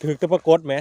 ถึกแตะปรากฏไหม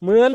เหมือน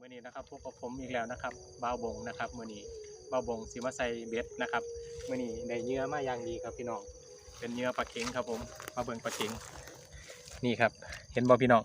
มื่อนี้นะครับพวกกับผมอีกแล้วนะครับบ่าวบงนะครับมื่อนี้บ่าวบงสิมาใส่เบ็ดนะครับมื่อนี้ได้เหยื่อมาอย่างดีครับพี่น้อง เป็นเหยื่อปลาเข็งครับผมมาเบิงปลาเข็งนี่ครับ เห็นบ่พี่น้อง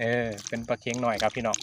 เออเป็นปลาเข็งหน่อยครับพี่น้อง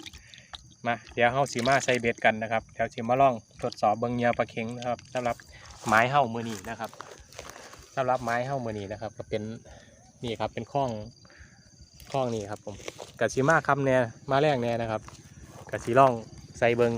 มาเดี๋ยวเฮาสิมาใส่เบ็ดกันนะครับเดี๋ยวสิมาลองทดสอบเบิงเหยื่อปลาเข็งนะครับสำหรับไม้เฮามื่อนี้นะครับสำหรับไม้เฮามื่อนี้นะครับ ก็เป็นนี่ครับเป็นข้องข้องนี่ครับผมกะสิมาคำแน่มาแรงแน่นะครับกะสีร่องใส่เบิง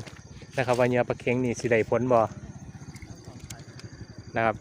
นะครับว่าเนื้อปลาเค็งนี่สิได้ผลบ่นะครับ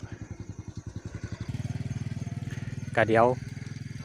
กะเดี๋ยว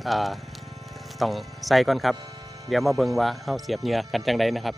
อ่าต้องใส่ก่อนครับ เดี๋ยวมาเบิงว่าเฮาเสียบเหนื้อกันจังไดนะครับ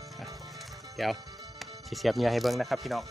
เดี๋ยวสิเสียบเหนื้อให้เบิงนะครับพี่น้อง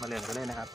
มาเริ่มกันเลยนะครับ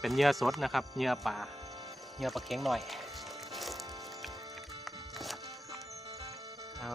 เป็นเหนื้อสดนะครับเหนื้อปลาเหนื้อปลาเค็งหน่อยเอา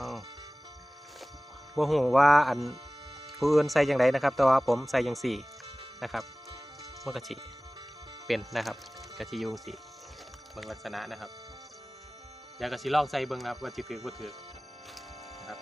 บ่ฮู้ว่าอันผู้อื่นใส่อย่างไรนะครับ แต่ว่าผมใส่อย่างสี่นะครับมันกะชิเป็นนะครับกะชิยูสี่ เบิ่งลักษณะนะครับอยากกะสิลองใส่เบิ่งนะครับว่าจิถือบ่ถือนะครับ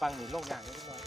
ฟังหนีโลกอย่างนิดหน่อย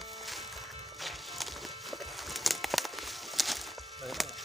เลยนั่นแหละ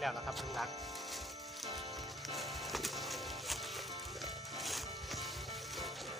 แล้วนะครับข้างหลัง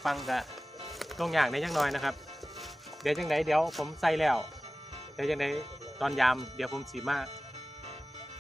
ฟังกะต้องอย่างได้จังน้อยนะครับ เดี๋ยวจังไหนเดี๋ยวผมใส่แล้ว เดี๋ยวจังไหนตอนยามเดี๋ยวผมสีมา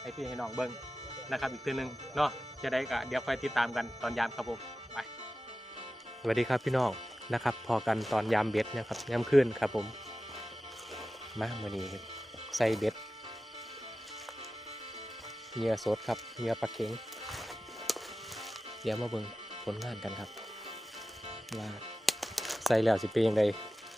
ให้พี่ให้น้องเบิ้งนะครับ อีกทีหนึ่งเนาะจะได้กะเดี๋ยวคอยติดตามกันตอนยามครับผมไปสวัสดีครับพี่น้องนะครับ พอกันตอนยามเบ็ดนะครับยามขึ้นครับผมมาเมื่อนี้ใส่เบ็ด เหยื่อสดครับเหยื่อปลาเข็ง เดี๋ยวมาเบิ่งผลงานกันครับว่าใส่แล้วสิเป็นยังไง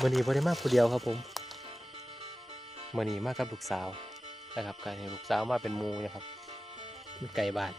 มื่อนี้บ่ได้มาผู้เดียวครับผมมื่อนี้มากับลูกสาวนะครับการให้ลูกสาวมาเป็นมูนะครับมีไก่บาน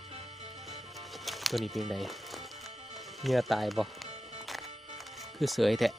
ตัวนี้เป็นยังไงเหยื่อตายบ่คือเสยแท้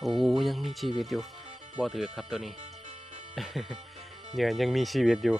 โอ้ยังมีชีวิตอยู่บ่ถือครับตัวนี้ เหยื่อยังมีชีวิตอยู่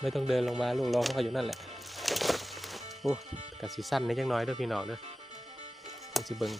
ไม่ต้องเดินลงมาลูกเราเขาอยู่นั่นแหละโอ้กะสีสั้นในจังน้อยด้วยพี่น้องเด้อมันสิเบิง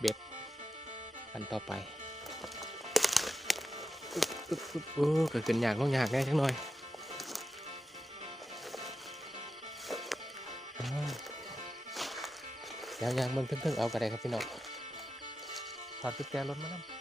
เบ็ดอันต่อไปอึ๊บอึ๊บอึ๊บโอ้เกิดขึ้นยากลงยากแน่จังน้อยอ้าวอยางยางมันเพิ่งๆเอากระไดครับพี่น้องถอดกุญแจรถมาแล้ว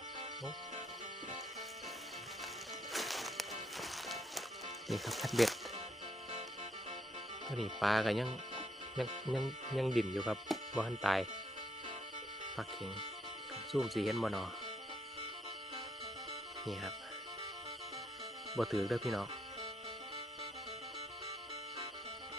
นี่ครับพัดเบ็ดตัวนี้ปลาก็ยังยังยังยังดิ่นอยู่ครับบ่ทันตายปลาเข็งซูมสีเห็นบ่หนอนี่ครับบ่ถือเด้อพี่น้อง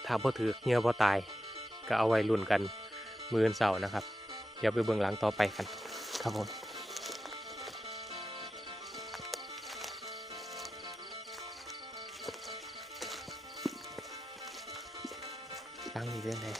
ถ้าบ่ถือเหงื่อบ่ตาย ก็เอาไว้รุ่นกันมืออนเสาร์นะครับ เดี๋ยวไปเบิ่งหลังต่อไปกัน ครับผม ตั้งอยู่เรื่องนี่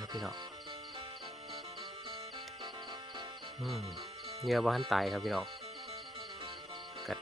ครับพี่น้อง อืมเหงื่อบ้านตายครับพี่น้องกัด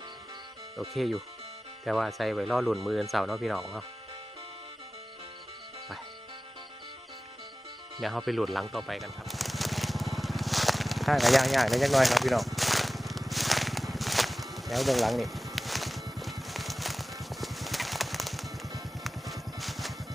โอเคอยู่ แต่ว่าใส่ไว้ล่อหลุนมืออนเสาร์เนาะพี่น้องเนาะ ไปเดี๋ยวเราไปหลุดหลังต่อไปกันครับข้างกระย่างย่างนิดน้อยครับพี่น้อง แล้วเบื้องหลังนี่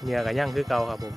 เนื่อกับย่างคือเก่าครับผม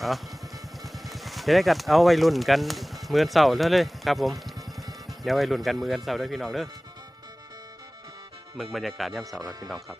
เอาจะได้กัดเอาไว้รุ่นกันมือนเสาร์เลยเลยครับผมเดี๋ยวไว้รุ่นกันมือนเสาร์ด้วยพี่น้องเด้อมึงบรรยากาศย่ำเสาร์ครับพี่น้องครับ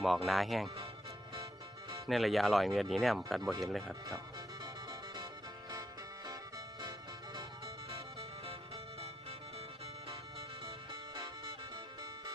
หมอกหนาแห้งในระยะลอยเมตรนี้เนี่ยกันบ่เห็นเลยครับพี่น้อง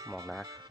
หมอกหนัก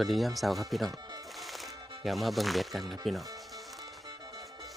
วัสดียามเสาร์ครับพี่น้อง เดี๋ยวมาเบิ่งเบ็ดกันครับพี่น้อง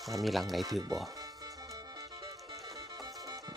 ว่ามีหลังไหนถือบ่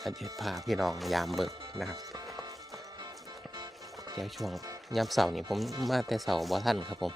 อันเด็ดพาพี่น้องยามเบิ่งนะครับ เดี๋ยวช่วงยามเสาร์นี่ผมมาแต่เสาร์บ่ท่านครับผม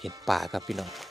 เห็ดป่าครับพี่น้อง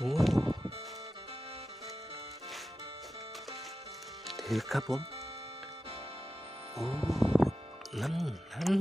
ถือครับผม โอ้ นั่นนั่น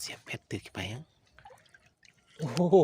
เสียบเพชรตึกไปยังโอ้โห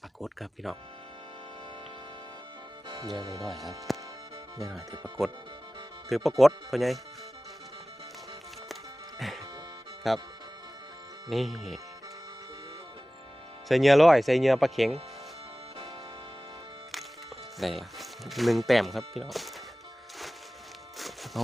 ปรากฏครับพี่น้องเยอะเลยหน่อยครับเยอะหน่อยถือปรากฏถือปรากฏพ่อใหญ่ครับ นี่ ใส่เหงื่อร้อยใส่เหงื่อปลาเข็งได้ละหนึ่งแต้มครับพี่น้องเอา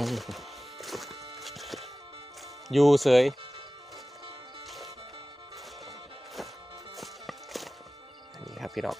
อยู่เสยอันนี้ครับพี่น้อง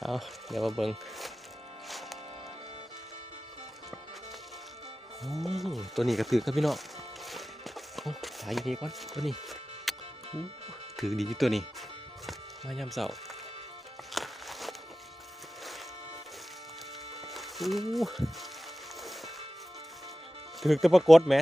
เอาเดี๋ยวมาเบิงโอ้ตัวนี้ก็ถือครับพี่น้องโอ้สายดีก่อนตัวนี้อู้ ถือดีอยู่ตัวนี้มายามเสาร์อู้ถือแตะปรากฏไหม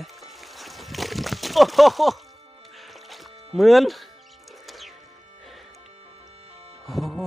โอ้โหเหมือนโอ้โห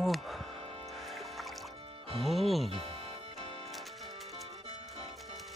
โอ้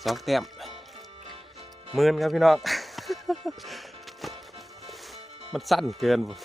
สองแต้มหมื่นครับพี่น้อง มันสั้นเกินนี่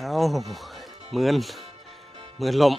เอาหมื่นหมื่นลม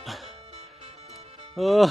เออ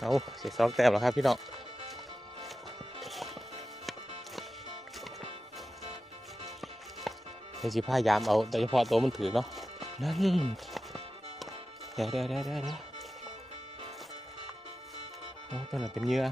เอาเสียสองแต้มแล้วครับพี่น้องเดี๋ยวสิพยายามเอาโดยเฉพาะตัวมันถือเนาะนั่นเดี๋ยวเดี๋ยวเดี๋ยวเดี๋ยวเดี๋ยวโอ้ตัวนั้นเป็นเหยื่อ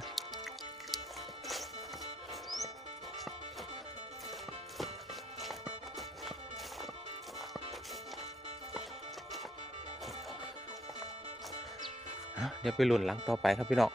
เดี๋ยวไปลุนหลังต่อไปครับพี่น้อง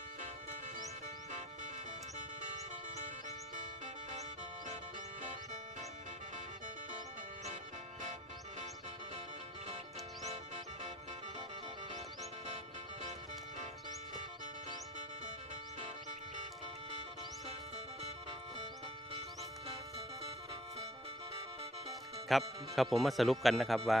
ครับครับผมมาสรุปกันนะครับว่า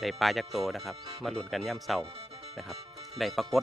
ได้ปลาจักโตนะครับ มาหลุนกันย่ำเสานะครับได้ปรากฏ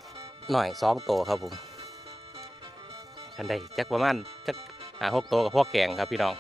หน่อยสองโตครับผมทันได้จักประมาณจักหาหกโตกับพ่อแกงครับพี่น้อง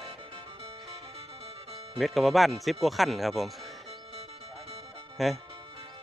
เม็ดกับประมาณสิบกว่าขั้นครับผมฮะ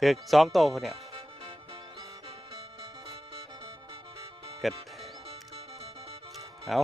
คือสองโตคนเนี่ยเกิดเอา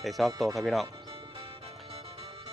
ได้สองโตครับพี่น้อง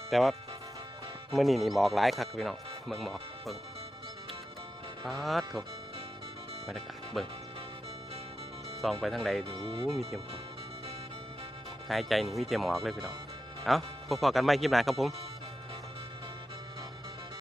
แต่ว่า เมื่อนี้นี่หมอกหลายครับพี่น้องเมืองหมอกเบิ่งปาดถูกบรรยากาศเบิ่งส่องไปทางใดโอ้มีเตรียมหมอกหายใจนี่มีเตรียมหมอกเลยพี่น้อง เอาพบกันใหม่คลิปหน้าครับผม